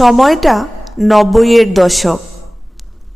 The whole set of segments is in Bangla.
সময়টা নব্বইয়ের দশক।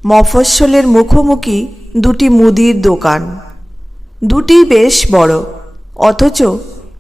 মফস্বলের মুখোমুখি দুটি মুদির দোকান। দুটি বেশ বড়, অথচ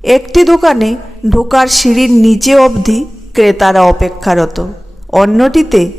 একটি দোকানে ঢোকার সিঁড়ির নিচে অবধি ক্রেতারা অপেক্ষারত, অন্যটিতে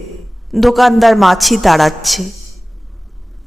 দোকানদার মাছি তাড়াচ্ছে।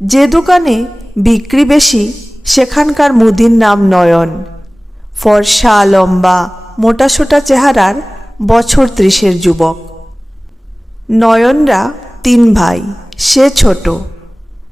যে দোকানে বিক্রি বেশি, সেখানকার মুদির নাম নয়ন। ফর্সা, লম্বা মোটাসোটা চেহারার বছর ত্রিশের যুবক। নয়নরা তিন ভাই, সে ছোট।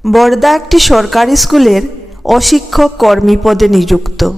বর্দা একটি সরকারি স্কুলের অশিক্ষক কর্মী পদে নিযুক্ত।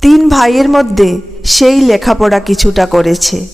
তিন ভাইয়ের মধ্যে সেই লেখাপড়া কিছুটা করেছে।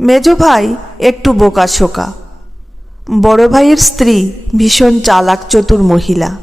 মেজ ভাই একটু বোকাশোকা। বড় ভাইয়ের স্ত্রী ভীষণ চালাক চতুর মহিলা।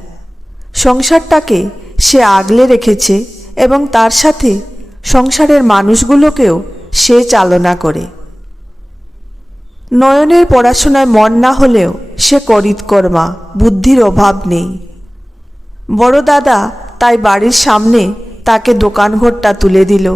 সংসারটাকে সে আগলে রেখেছে এবং তার সাথে সংসারের মানুষগুলোকেও সে চালনা করে। নয়নের পড়াশোনায় মন না হলেও সে করিতকর্মা বুদ্ধির অভাব নেই। বড় দাদা তাই বাড়ির সামনে তাকে দোকানঘরটা তুলে দিল।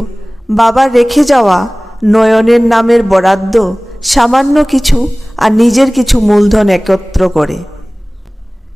বাবার রেখে যাওয়া নয়নের নামের বরাদ্দ সামান্য কিছু আর নিজের কিছু মূলধন একত্র করে।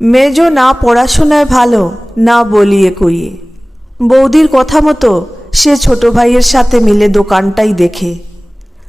মেজ না পড়াশোনায় ভালো, না বলিয়ে কইয়ে। বৌদির কথা মতো সে ছোট ভাইয়ের সাথে মিলে দোকানটাই দেখে।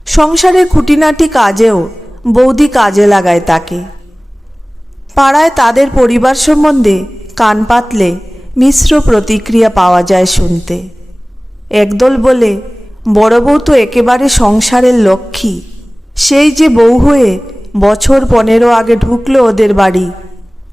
সংসারের খুঁটিনাটি কাজেও বৌদি কাজে লাগায় তাকে। পাড়ায় তাদের পরিবার সম্বন্ধে কান পাতলে মিশ্র প্রতিক্রিয়া পাওয়া যায় শুনতে। একদল বলে, বড় বউ তো একেবারে সংসারের লক্ষ্মী। সেই যে বউ হয়ে বছর পনেরো আগে ঢুকলো ওদের বাড়ি,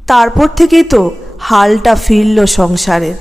তারপর থেকেই তো হালটা ফিরল সংসারের।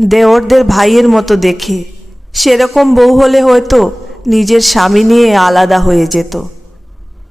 দেওরদের ভাইয়ের মতো দেখে, সেরকম বউ হলে হয়তো নিজের স্বামী নিয়ে আলাদা হয়ে যেত।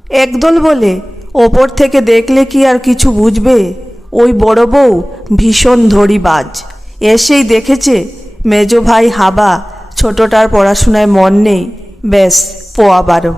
একদল বলে, ওপর থেকে দেখলে কি আর কিছু বুঝবে? ওই বড় বউ ভীষণ ধরিবাজ এসেই দেখেছে, মেজ ভাই হাবা, ছোটটার পড়াশোনায় মন নেই। ব্যাস, পোয়া বারো।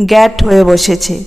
গ্যাট হয়ে বসেছে।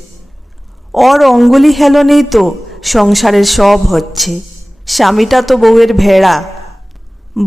ওর অঙ্গুলি হেলনেই তো সংসারের সব হচ্ছে। স্বামীটা তো বউয়ের ভেড়া।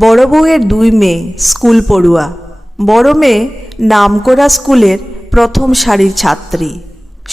বড় বউয়ের দুই মেয়ে, স্কুল পড়ুয়া। বড় মেয়ে নামকরা স্কুলের প্রথম সারির ছাত্রী।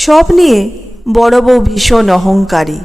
সব নিয়ে বড় বউ ভীষণ অহংকারী।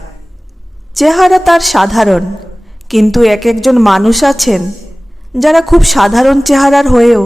চেহারা তার সাধারণ, কিন্তু এক একজন মানুষ আছেন যারা খুব সাধারণ চেহারার হয়েও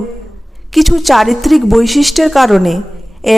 কিছু চারিত্রিক বৈশিষ্ট্যের কারণে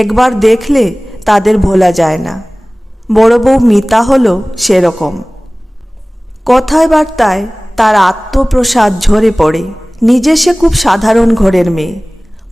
একবার দেখলে তাদের ভোলা যায় না। বড় বউ মিতা হলো সেরকম। কথায় বার্তায় তার আত্মপ্রসাদ ঝরে পড়ে। নিজে সে খুব সাধারণ ঘরের মেয়ে।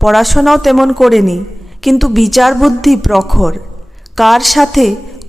পড়াশোনাও তেমন করেনি, কিন্তু বিচার বুদ্ধি প্রখর। কার সাথে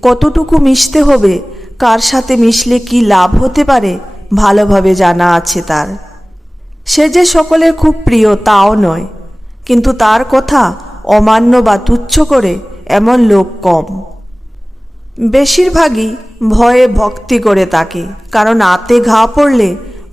কতটুকু মিশতে হবে, কার সাথে মিশলে কি লাভ হতে পারে, ভালোভাবে জানা আছে তার। সে যে সকলের খুব প্রিয় তাও নয়, কিন্তু তার কথা অমান্য বা তুচ্ছ করে এমন লোক কম। বেশিরভাগই ভয়ে ভক্তি করে তাকে, কারণ আতে ঘা পড়লে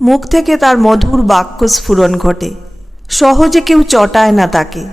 মুখ থেকে তার মধুর বাক্য স্ফুরণ ঘটে। সহজে কেউ চটায় না তাকে।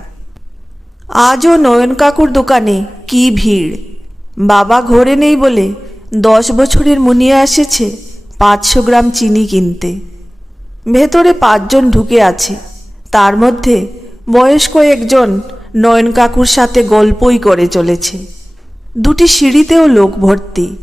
আজও নয়ন কাকুর দোকানে কি ভিড়? বাবা ঘরে নেই বলে দশ বছরের মুনিয়া এসেছে পাঁচশো গ্রাম চিনি কিনতে। ভেতরে পাঁচজন ঢুকে আছে। তার মধ্যে বয়স্ক একজন নয়ন কাকুর সাথে গল্পই করে চলেছে। দুটি সিঁড়িতেও লোক ভর্তি।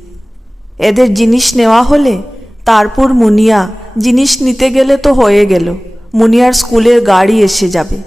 এদের জিনিস নেওয়া হলে তারপর মুনিয়া জিনিস নিতে গেলে তো হয়ে গেল। মুনিয়ার স্কুলের গাড়ি এসে যাবে।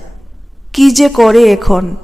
কি যে করে এখন?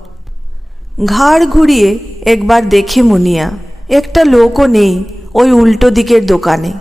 ঘাড় ঘুরিয়ে একবার দেখে মুনিয়া, একটা লোকও নেই ওই উল্টো দিকের দোকানে।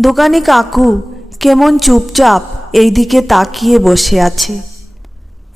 দোকানে কাকু কেমন চুপচাপ এই দিকে তাকিয়ে বসে আছে।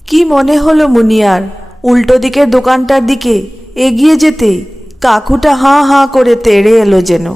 কি মনে হলো মুনিয়ার, উল্টো দিকের দোকানটার দিকে এগিয়ে যেতে কাকুটা হাঁ হাঁ করে তেড়ে এলো যেন।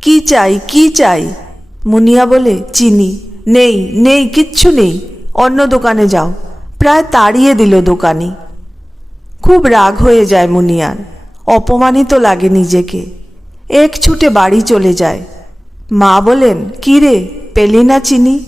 কি চাই কি চাই? মুনিয়া বলে, চিনি। নেই নেই, কিচ্ছু নেই। অন্য দোকানে যাও। প্রায় তাড়িয়ে দিল দোকানি। খুব রাগ হয়ে যায় মুনিয়ার। অপমানিত লাগে নিজেকে। এক ছুটে বাড়ি চলে যায়। মা বলেন, কি রে, পেলি না চিনি?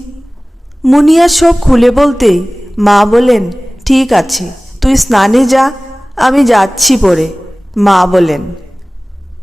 মুনিয়া সব খুলে বলতেই মা বলেন, ঠিক আছে, তুই স্নানে যা, আমি যাচ্ছি পরে। মা বলেন।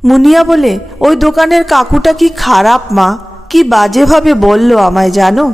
মুনিয়া বলে, ওই দোকানের কাকুটা কি খারাপ, মা? কি বাজেভাবে বলল আমায়, জানো?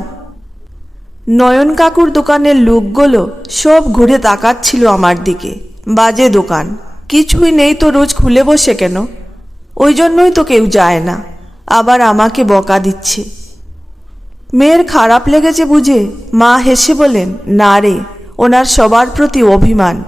নয়ন কাকুর দোকানের লোকগুলো সব ঘুরে তাকাচ্ছিল আমার দিকে। বাজে দোকান। কিছুই নেই তো রোজ খুলে বসে কেন? ওই জন্যই তো কেউ যায় না। আবার আমাকে বকা দিচ্ছে। মেয়ের খারাপ লেগেছে বুঝে? মা হেসে বলেন, না রে, ওনার সবার প্রতি অভিমান।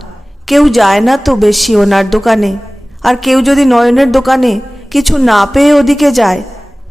কেউ যায় না তো বেশি ওনার দোকানে। আর কেউ যদি নয়নের দোকানে কিছু না পেয়ে ওদিকে যায়,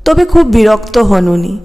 তবে খুব বিরক্ত হন উনি।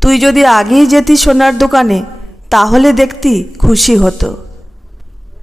তুই যদি আগেই যেতি সোনার দোকানে, তাহলে দেখতি খুশি হতো।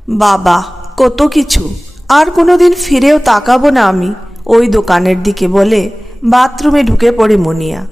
বাবা কত কিছু। আর কোনোদিন ফিরেও তাকাবো না আমি, ওই দোকানের দিকে বলে বাথরুমে ঢুকে পড়ে মুনিয়া।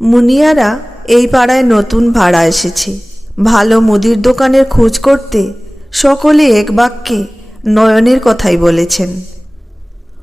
মুনিয়ারা এই পাড়ায় নতুন ভাড়া এসেছে। ভালো মুদির দোকানের খোঁজ করতে সকলে এক বাক্যে নয়নের কথাই বলেছেন।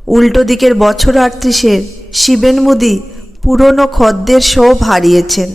উল্টো দিকের বছর আটত্রিশের শিবেন মুদি পুরনো খদ্দের সব হারিয়েছেন।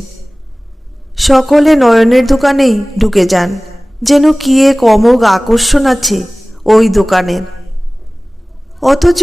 সকলে নয়নের দোকানেই ঢুকে যান। যেন কি এক অমোঘ আকর্ষণ আছে ওই দোকানের। অথচ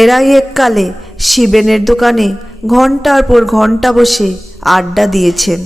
এরাই এককালে শিবেনের দোকানে ঘণ্টার পর ঘণ্টা বসে আড্ডা দিয়েছেন।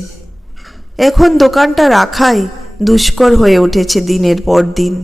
এখন দোকানটা রাখাই দুষ্কর হয়ে উঠেছে দিনের পর দিন।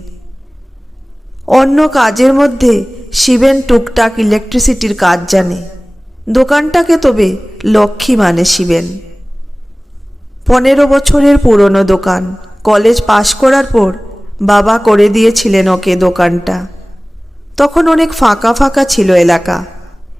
অন্য কাজের মধ্যে শিবেন টুকটাক ইলেকট্রিসিটির কাজ জানে। দোকানটাকে তবে লক্ষ্মী মানে শিবেন। পনেরো বছরের পুরনো দোকান। কলেজ পাশ করার পর বাবা করে দিয়েছিলেন ওকে দোকানটা। তখন অনেক ফাঁকা ফাঁকা ছিল এলাকা।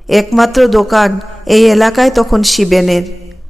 একমাত্র দোকান এই এলাকায় তখন শিবেনের,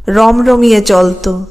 রমরমিয়ে চলতো।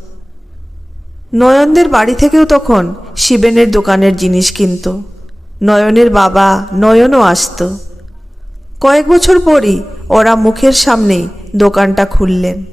নয়নদের বাড়ি থেকেও তখন শিবেনের দোকানের জিনিস কিনত। নয়নের বাবা নয়নও আসতো। কয়েক বছর পরই ওরা মুখের সামনেই দোকানটা খুললেন।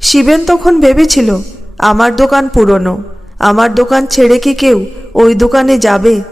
শিবেন তখন ভেবেছিল, আমার দোকান পুরনো। আমার দোকান ছেড়ে কি কেউ ওই দোকানে যাবে?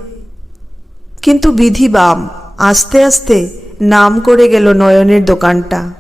কিন্তু বিধি বাম, আস্তে আস্তে নাম করে গেল নয়নের দোকানটা।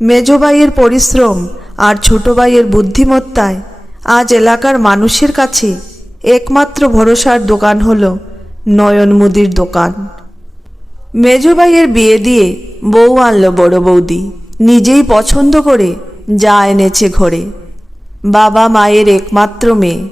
মেজবাইয়ের পরিশ্রম আর ছোট ভাইয়ের বুদ্ধিমত্তায় আজ এলাকার মানুষের কাছে একমাত্র ভরসার দোকান হল নয়ন মুদির দোকান। মেজবাইয়ের বিয়ে দিয়ে বউ আনলো বড় বৌদি। নিজেই পছন্দ করে যা এনেছে ঘরে। বাবা মায়ের একমাত্র মেয়ে।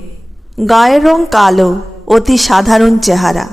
গায়ের রং কালো, অতি সাধারণ চেহারা।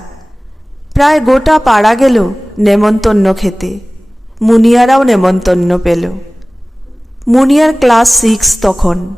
প্রায় গোটা পাড়া গেল নেমন্তন্ন খেতে। মুনিয়ারাও নেমন্তন্ন পেল। মুনিয়ার ক্লাস সিক্স তখন।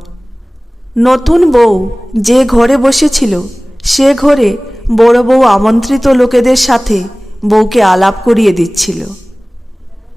নতুন বউ যে ঘরে বসেছিল, সে ঘরে বড় বউ আমন্ত্রিত লোকেদের সাথে বউকে আলাপ করিয়ে দিচ্ছিল।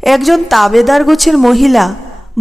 একজন তাবেদার গোছের মহিলা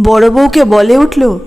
বড় বউকে বলে উঠল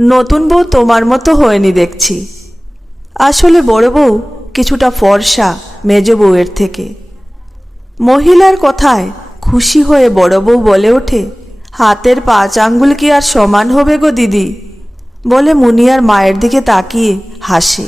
নতুন বউ তোমার মতো হয়নি দেখছি। আসলে বড় বউ কিছুটা ফর্সা মেজ বউয়ের থেকে। মহিলার কথায় খুশি হয়ে বড় বউ বলে ওঠে, হাতের পাঁচ আঙ্গুল কি আর সমান হবে গো দিদি? বলে মুনিয়ার মায়ের দিকে তাকিয়ে হাসে।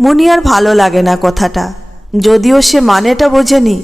মুনিয়ার ভালো লাগে না কথাটা, যদিও সে মানেটা বোঝেনি।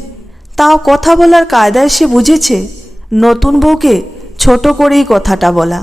তাও কথা বলার কায়দায় সে বুঝেছে, নতুন বউকে ছোট করেই কথাটা বলা।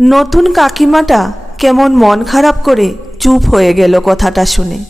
নতুন কাকিমাটা কেমন মন খারাপ করে চুপ হয়ে গেল কথাটা শুনে।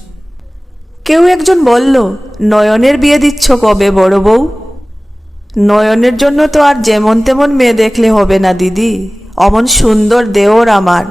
কেউ একজন বলল, নয়নের বিয়ে দিচ্ছ কবে বড় বউ? নয়নের জন্য তো আর যেমন তেমন মেয়ে দেখলে হবে না, দিদি। অমন সুন্দর দেওর আমার।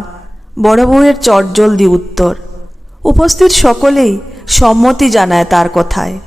বড় বউয়ের চটজলদি উত্তর। উপস্থিত সকলেই সম্মতি জানায় তার কথায়।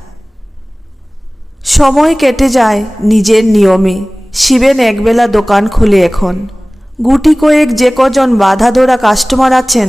সময় কেটে যায় নিজের নিয়মে। শিবেন একবেলা দোকান খুলে এখন। গুটি কয়েক যে কজন বাধা ধরা কাস্টমার আছেন,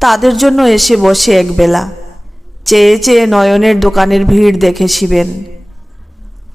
তাদের জন্য এসে বসে একবেলা চেয়ে চেয়ে নয়নের দোকানের ভিড় দেখে শিবেন।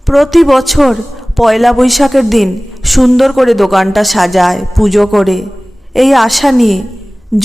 প্রতি বছর পয়লা বৈশাখের দিন সুন্দর করে দোকানটা সাজায়, পুজো করে। এই আশা নিয়ে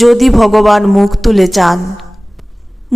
যদি ভগবান মুখ তুলে চান।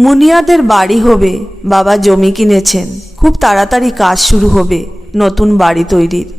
মুনিয়াদের বাড়ি হবে, বাবা জমি কিনেছেন, খুব তাড়াতাড়ি কাজ শুরু হবে, নতুন বাড়ি তৈরির।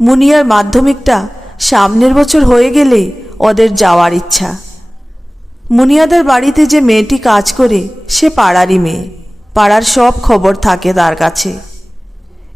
মুনিয়ার মাধ্যমিকটা সামনের বছর হয়ে গেলে ওদের যাওয়ার ইচ্ছা। মুনিয়াদের বাড়িতে যে মেয়েটি কাজ করে, সে পাড়ারই মেয়ে। পাড়ার সব খবর থাকে তার কাছে।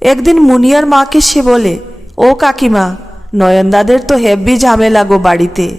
একদিন মুনিয়ার মাকে সে বলে, ও কাকিমা, নয়নদাদের তো হেব্বি ঝামেলা গো বাড়িতে।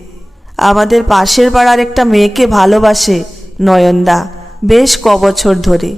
আমাদের পাশের পাড়ার একটা মেয়েকে ভালোবাসে নয়নদা বেশ ক বছর ধরে।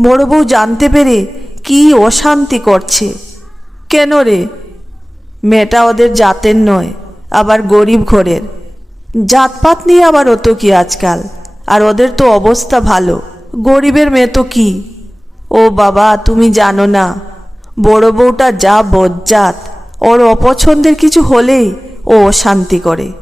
বড় বউ জানতে পেরে কি অশান্তি করছে। কেন রে মেয়েটা ওদের জাতের নয়, আবার গরিব ঘরের। জাতপাত নিয়ে আবার অত কি আজকাল? আর ওদের তো অবস্থা ভালো। গরিবের মেয়ে তো কি? ও বাবা, তুমি জানো না, বড় বউটা যা বজ্জাত, ওর অপছন্দের কিছু হলেই ও অশান্তি করে।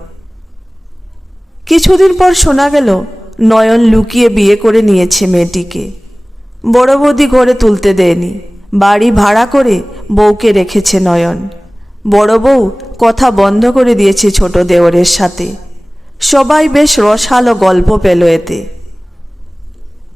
কিছুদিন পর শোনা গেল, নয়ন লুকিয়ে বিয়ে করে নিয়েছে মেয়েটিকে। বড় বৌদি ঘরে তুলতে দেয়নি, বাড়ি ভাড়া করে বউকে রেখেছে নয়ন। বড় বউ কথা বন্ধ করে দিয়েছে ছোট দেওরের সাথে। সবাই বেশ রসালো গল্প পেল এতে।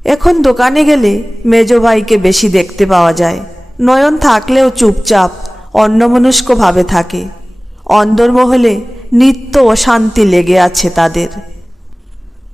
এখন দোকানে গেলে মেজ ভাইকে বেশি দেখতে পাওয়া যায়। নয়ন থাকলেও চুপচাপ, অন্যমনস্কভাবে থাকে। অন্দরমহলে নিত্য অশান্তি লেগে আছে তাদের।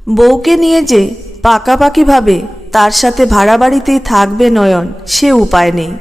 বউকে নিয়ে যে পাকাপাকিভাবে তার সাথে ভাড়া বাড়িতেই থাকবে নয়ন, সে উপায় নেই।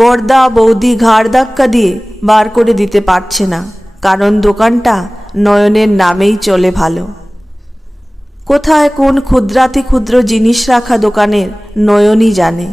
বর্দা বৌদি ঘাড় ধাক্কা দিয়ে বার করে দিতে পারছে না, কারণ দোকানটা নয়নের নামেই চলে ভালো। কোথায় কোন ক্ষুদ্রাতি ক্ষুদ্র জিনিস রাখা দোকানের নয়নই জানে।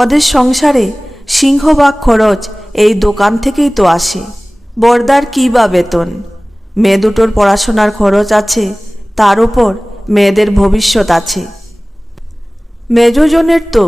ওদের সংসারে সিংহভাগ খরচ এই দোকান থেকেই তো আসে। বর্দার কী বা বেতন? মেয়ে দুটোর পড়াশোনার খরচ আছে, তার উপর মেয়েদের ভবিষ্যৎ আছে। মেজজনের তো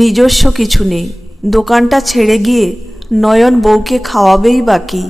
নিজস্ব কিছু নেই। দোকানটা ছেড়ে গিয়ে নয়ন বউকে খাওয়াবেই বাকি।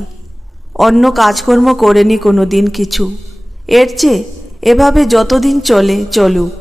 অন্য কাজকর্ম করেনি কোনো দিন কিছু। এর চেয়ে এভাবে যতদিন চলে, চলুক।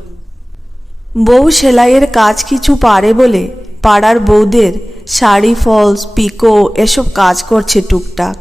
বউ সেলাইয়ের কাজ কিছু পারে বলে পাড়ার বউদের শাড়ি, ফলস, পিকো এসব কাজ করছে টুকটাক।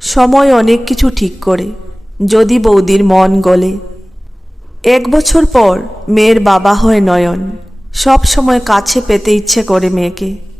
সময় অনেক কিছু ঠিক করে, যদি বৌদির মন গলে। এক বছর পর মেয়ের বাবা হয় নয়ন। সব সময় কাছে পেতে ইচ্ছে করে মেয়েকে।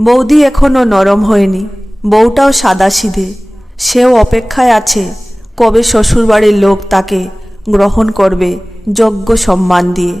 বৌদি এখনও নরম হয়নি, বউটাও সাদাসিধে সেও অপেক্ষায় আছে, কবে শ্বশুরবাড়ির লোক তাকে গ্রহণ করবে যোগ্য সম্মান দিয়ে।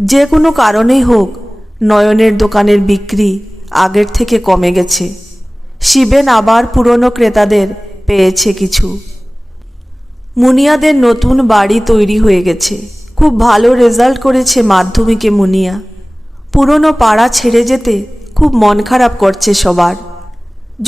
যে কোনো কারণেই হোক, নয়নের দোকানের বিক্রি আগের থেকে কমে গেছে। শিবেন আবার পুরনো ক্রেতাদের পেয়েছে কিছু। মুনিয়াদের নতুন বাড়ি তৈরি হয়ে গেছে। খুব ভালো রেজাল্ট করেছে মাধ্যমিকে মুনিয়া। পুরনো পাড়া ছেড়ে যেতে খুব মন খারাপ করছে সবার।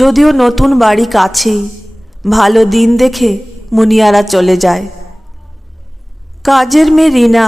যদিও নতুন বাড়ি কাছেই, ভালো দিন দেখে মুনিয়ারা চলে যায়। কাজের মেয়ে রিনা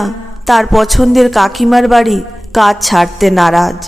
তার পছন্দের কাকিমার বাড়ি কাজ ছাড়তে নারাজ।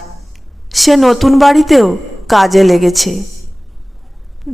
সে নতুন বাড়িতেও কাজে লেগেছে।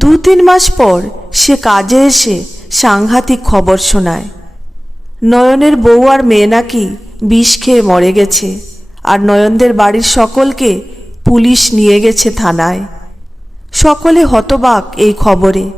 দু তিন মাস পর সে কাজে এসে সাংঘাতিক খবর শোনায়। নয়নের বউ আর মেয়ে নাকি বিষ খেয়ে মরে গেছে, আর নয়নদের বাড়ির সকলকে পুলিশ নিয়ে গেছে থানায়। সকলে হতবাক এই খবরে।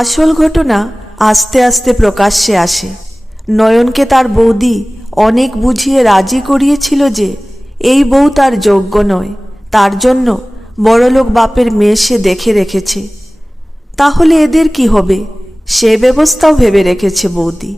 আসল ঘটনা আস্তে আস্তে প্রকাশ্যে আসে। নয়নকে তার বৌদি অনেক বুঝিয়ে রাজি করিয়েছিল যে এই বউ তার যোগ্য নয়, তার জন্য বড়লোক বাপের মেয়ে সে দেখে রেখেছে। তাহলে এদের কি হবে? সে ব্যবস্থাও ভেবে রেখেছে বৌদি।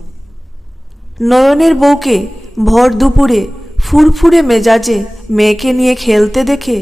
নয়নের বউকে ভর দুপুরে ফুরফুরে মেজাজে মেয়েকে নিয়ে খেলতে দেখে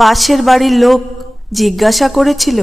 পাশের বাড়ির লোক জিজ্ঞাসা করেছিল,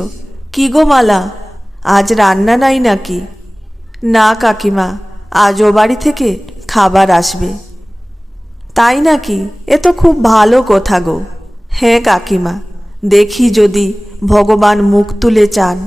কি গো মালা, আজ রান্না নাই নাকি? না কাকিমা আজ ও বাড়ি থেকে খাবার আসবে। তাই নাকি? এ তো খুব ভালো কথা গো। হ্যাঁ কাকিমা, দেখি যদি ভগবান মুখ তুলে চান,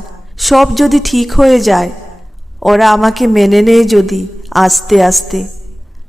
সব যদি ঠিক হয়ে যায়, ওরা আমাকে মেনে নেয় যদি আস্তে আস্তে।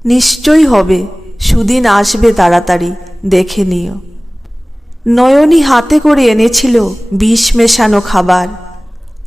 নিশ্চয়ই হবে সুদিন আসবে তাড়াতাড়ি, দেখে নিও। নয়নী হাতে করে এনেছিল বিষ মেশানো খাবার।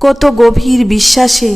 কত গভীর বিশ্বাসে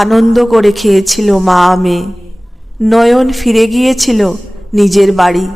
আনন্দ করে খেয়েছিল মা মেয়ে। নয়ন ফিরে গিয়েছিল নিজের বাড়ি।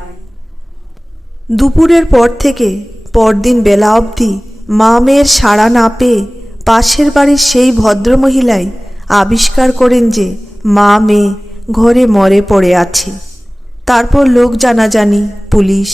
দুপুরের পর থেকে পরদিন বেলা অবধি মা মেয়ের সাড়া না পেয়ে পাশের বাড়ির সেই ভদ্রমহিলাই আবিষ্কার করেন যে মা মেয়ে ঘরে মরে পড়ে আছে। তারপর লোক জানাজানি, পুলিশ।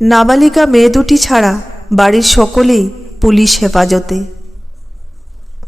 নাবালিকা মেয়ে দুটি ছাড়া বাড়ির সকলেই পুলিশ হেফাজতে।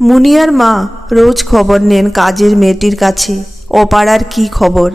মুনিয়ার মা রোজ খবর নেন কাজের মেয়েটির কাছে, অপাড়ার কি খবর।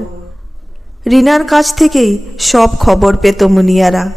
রিনার কাছ থেকেই সব খবর পেত মুনিয়ারা।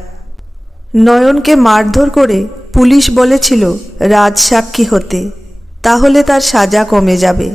নয়নকে মারধর করে পুলিশ বলেছিল রাজসাক্ষী হতে, তাহলে তার সাজা কমে যাবে।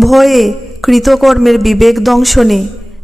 ভয়ে কৃতকর্মের বিবেক দংশনে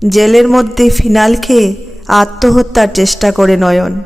জেলের মধ্যে ফিনাল খেয়ে আত্মহত্যার চেষ্টা করে নয়ন।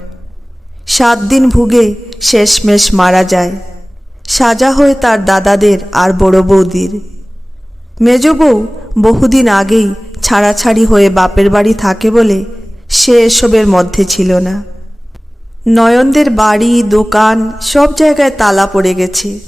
সাত দিন ভুগে শেষমেশ মারা যায়। সাজা হয় তার দাদাদের আর বড় বৌদির। মেজ বউ বহুদিন আগেই ছাড়াছাড়ি হয়ে বাপের বাড়ি থাকে বলে সে এসবের মধ্যে ছিল না। নয়নদের বাড়ি, দোকান সব জায়গায় তালা পড়ে গেছে।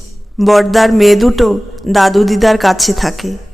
বর্দার মেয়ে দুটো দাদু দিদার কাছে থাকে।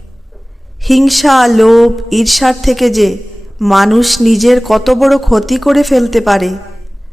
হিংসা, লোভ, ঈর্ষার থেকে যে মানুষ নিজের কত বড় ক্ষতি করে ফেলতে পারে,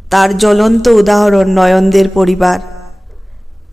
তার জ্বলন্ত উদাহরণ নয়নদের পরিবার।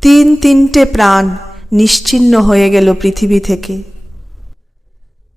তিন তিনটে প্রাণ নিশ্চিহ্ন হয়ে গেল পৃথিবী থেকে।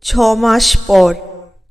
ছ মাস পর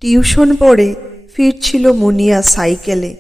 টিউশন পড়ে ফিরছিল মুনিয়া সাইকেলে।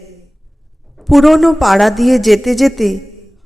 পুরনো পাড়া দিয়ে যেতে যেতে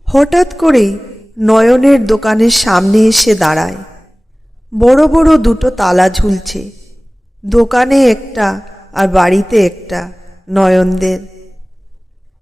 হঠাৎ করেই নয়নের দোকানের সামনে এসে দাঁড়ায়। বড় বড় দুটো তালা ঝুলছে। দোকানে একটা আর বাড়িতে একটা নয়নদের।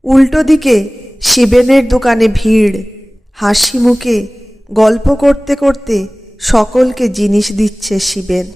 উল্টো দিকে শিবেনের দোকানে ভিড় হাসি মুখে গল্প করতে করতে সকলকে জিনিস দিচ্ছে শিবেন।